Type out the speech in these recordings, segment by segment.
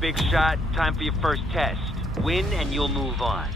big shot. Time for your first test. Win and you'll move on.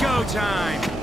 Go time!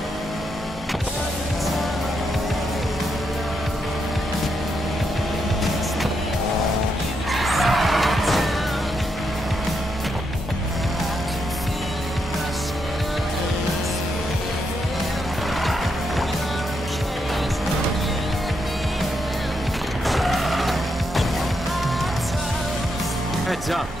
heads up.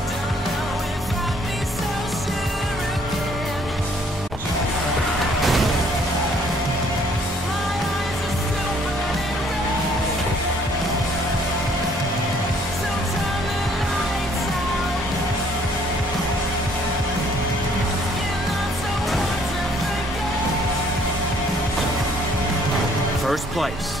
First place.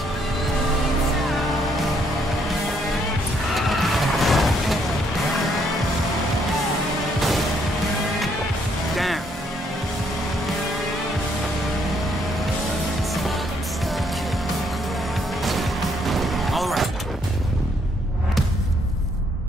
All right.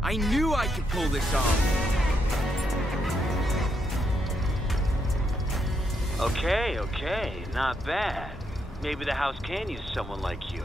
I knew I could pull this off. Okay, okay, not bad. Maybe the house can use someone like you.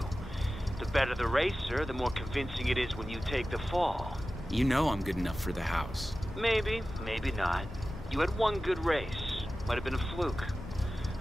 The better the racer, the more convincing it is when you take the fall. You know I'm good enough for the house. Maybe, maybe not. You had one good race. Might have been a fluke.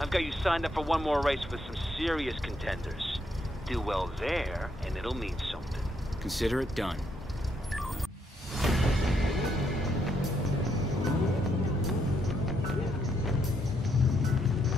I've got you signed up for one more race with some serious contenders. Do well there, and it'll mean something. Consider it done.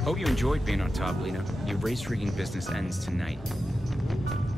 Hope you enjoyed being on top, Lina. Your race rigging business ends tonight.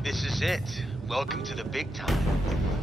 This is it. Welcome to the big time.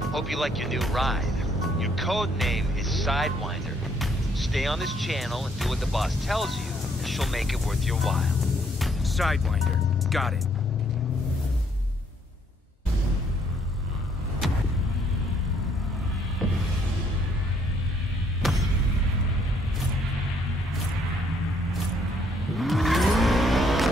Hope you like your new ride. Your code name is Sidewinder. Stay on this channel and do what the boss tells you, and she'll make it worth your while. Sidewinder. Got it.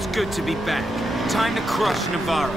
Feels good to be back. Time to crush Navarro.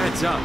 Heads up.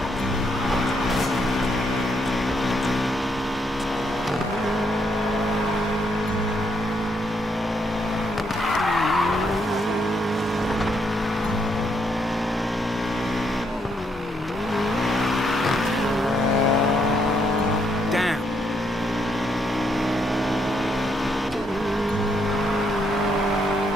Down.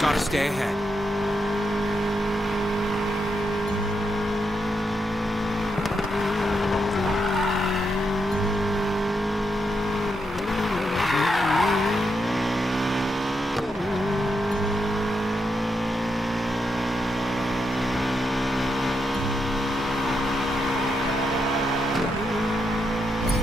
Gotta stay ahead.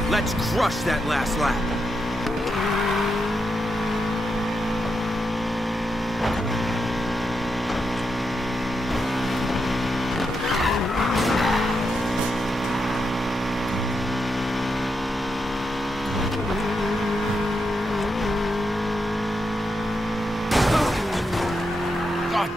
Let's crush that last lap.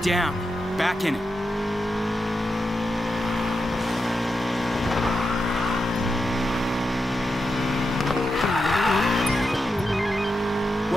Damn. Back in it.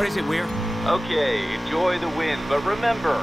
What is it, Weir? Okay, enjoy the win, but remember,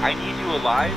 I need you alive.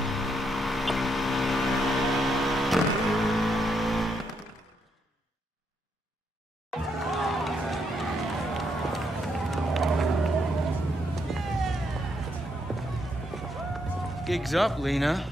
Gig's up, Lina.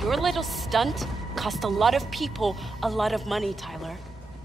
Your little stunt cost a lot of people a lot of money, Tyler.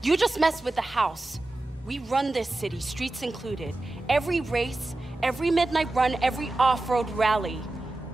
You just messed with the house. We run this city, streets included. Every race, every midnight run, every off-road rally.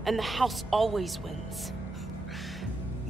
And the house always wins.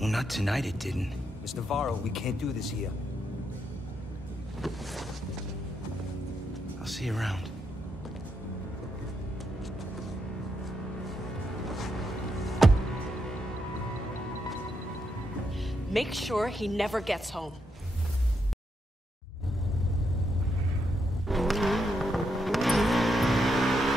Well, not tonight it didn't. Miss Navarro, we can't do this here. I'll see you around. Make sure he never gets home.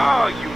Oh, you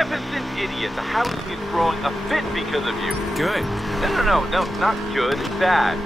magnificent idiot. The house is throwing a fit because of you. Good. No, no, no, no, not good. It's bad.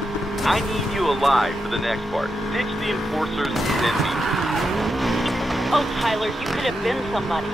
I need you alive for the next part. Ditch the enforcers and send me. Oh, Tyler, you could have been somebody.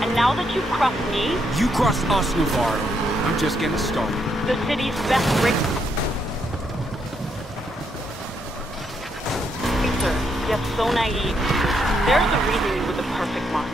And now that you've crossed me, You crossed us, Navarro. I'm just getting started. the city's best racer, yet so naive. There's a reason you were the perfect mark.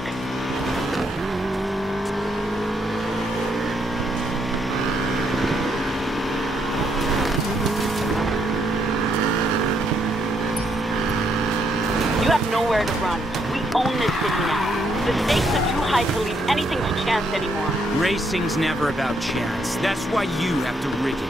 You have nowhere to run. We own this city now. The stakes are too high to leave anything to chance anymore. Racing's never about chance. That's why you have to rig it.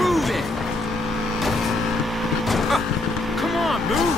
Move it! Come on, move!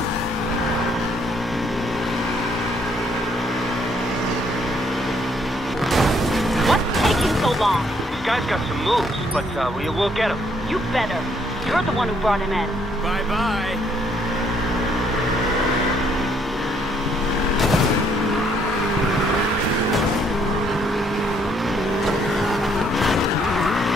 What's taking so long? This guy's got some moves, but uh, we will get him. You better. You're the one who brought him in. Bye-bye.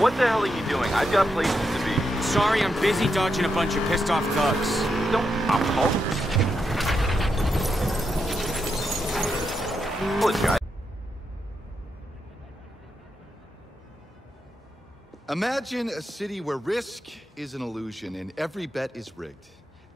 What the hell are you doing? I've got places to be. Sorry, I'm busy dodging a bunch of pissed off thugs. Don't apologize. Apologize. Imagine a city where risk is an illusion and every bet is rigged.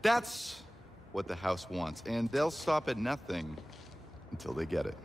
That's what the House wants, and they'll stop at nothing until they get it.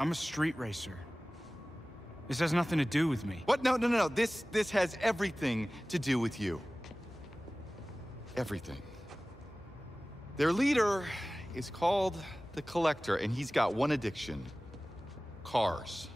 I'm a street racer. This has nothing to do with me. What? No, no, no, no. This, this has everything to do with you. Everything. Their leader is called the Collector, and he's got one addiction. Cars.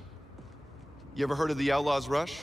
You ever heard of the Outlaws Rush?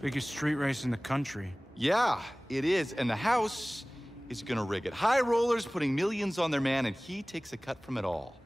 Biggest street race in the country. Yeah, it is, and the House is gonna rig it. High rollers putting millions on their man, and he takes a cut from it all.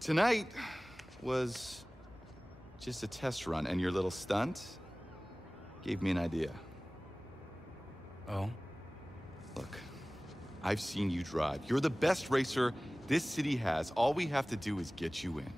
Tonight was just a test run, and your little stunt gave me an idea. Oh? Look, I've seen you drive. You're the best racer this city has. All we have to do is get you in.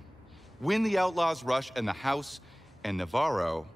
Win the Outlaws Rush, and the House and Navarro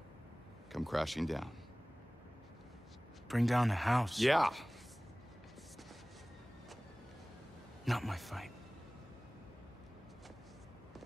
come crashing down. Bring down the house. Yeah. Not my fight.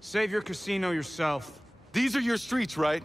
Save your casino yourself. These are your streets, right?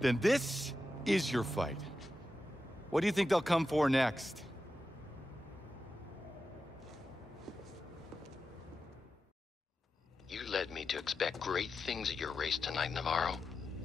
Then this is your fight. What do you think they'll come for next? You led me to expect great things at your race tonight, Navarro.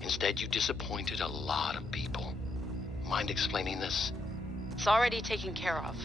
Instead, you disappointed a lot of people. Mind explaining this? It's already taken care of.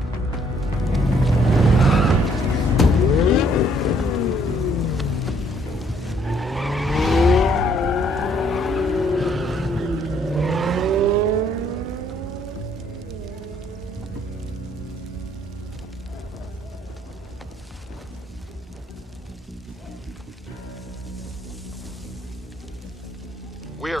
We're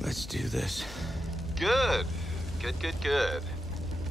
Let's do this. good. Good, good, good.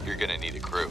You're gonna need a crew.